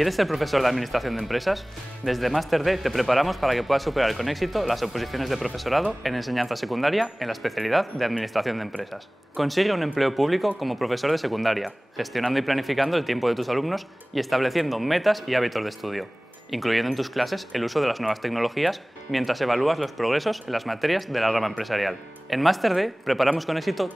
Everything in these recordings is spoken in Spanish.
¿Quieres ser profesor de Administración de Empresas? Desde Máster D te preparamos para que puedas superar con éxito las oposiciones de profesorado en enseñanza secundaria en la especialidad de Administración de Empresas. Consigue un empleo público como profesor de secundaria, gestionando y planificando el tiempo de tus alumnos y estableciendo metas y hábitos de estudio, incluyendo en tus clases el uso de las nuevas tecnologías mientras evalúas los progresos en las materias de la rama empresarial. En Máster D preparamos con éxito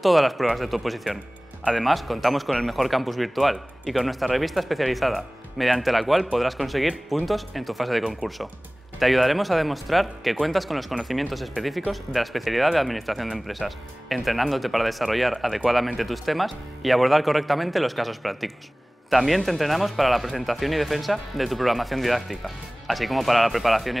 todas las pruebas de tu oposición. Además, contamos con el mejor campus virtual y con nuestra revista especializada, mediante la cual podrás conseguir puntos en tu fase de concurso. Te ayudaremos a demostrar que cuentas con los conocimientos específicos de la especialidad de Administración de Empresas, entrenándote para desarrollar adecuadamente tus temas y abordar correctamente los casos prácticos. También te entrenamos para la presentación y defensa de tu programación didáctica, así como para la preparación y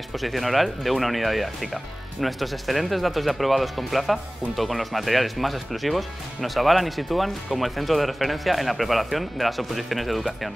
exposición oral de una unidad didáctica. Nuestros excelentes datos de aprobados con plaza, junto con los materiales más exclusivos, nos avalan y sitúan como el centro de referencia en la preparación de las oposiciones de educación.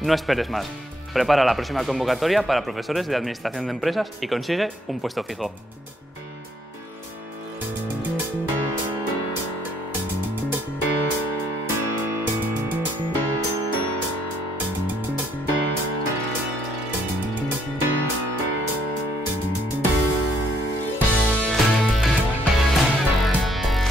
No esperes más. Prepara la próxima convocatoria para profesores de Administración de Empresas y consigue un puesto fijo.